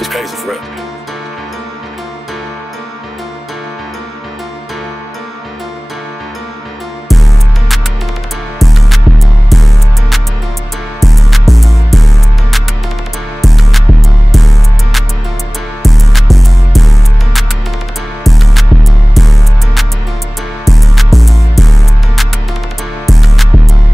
Just crazy for real.